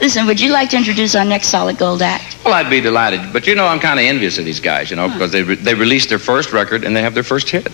Listen, would you like to introduce our next solid gold act? Well, I'd be delighted. But you know, I'm kind of envious of these guys, you know, because they, re- they released their first record and they have their first hit.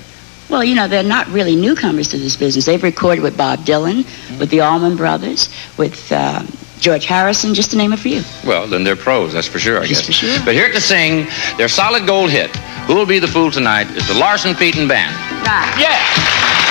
Well, you know, they're not really newcomers to this business. They've recorded with Bob Dylan, with the Allman Brothers, with uh, George Harrison, just to name a few. Well, then they're pros, that's for sure, I Just guess. for sure. But here to sing their solid gold hit, Who Will Be the Fool Tonight, is the Larsen Feiten Band. Right. Yeah!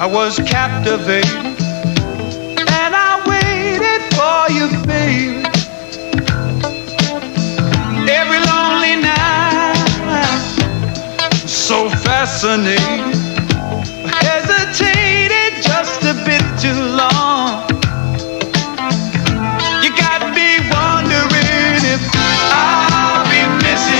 I was captivated and I waited for you, baby. Every lonely night, so fascinating.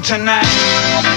Tonight.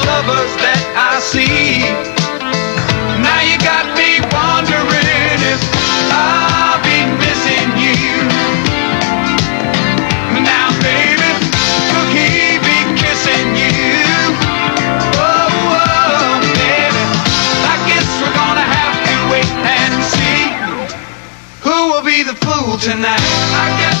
Fool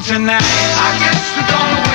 tonight. I guess we're gonna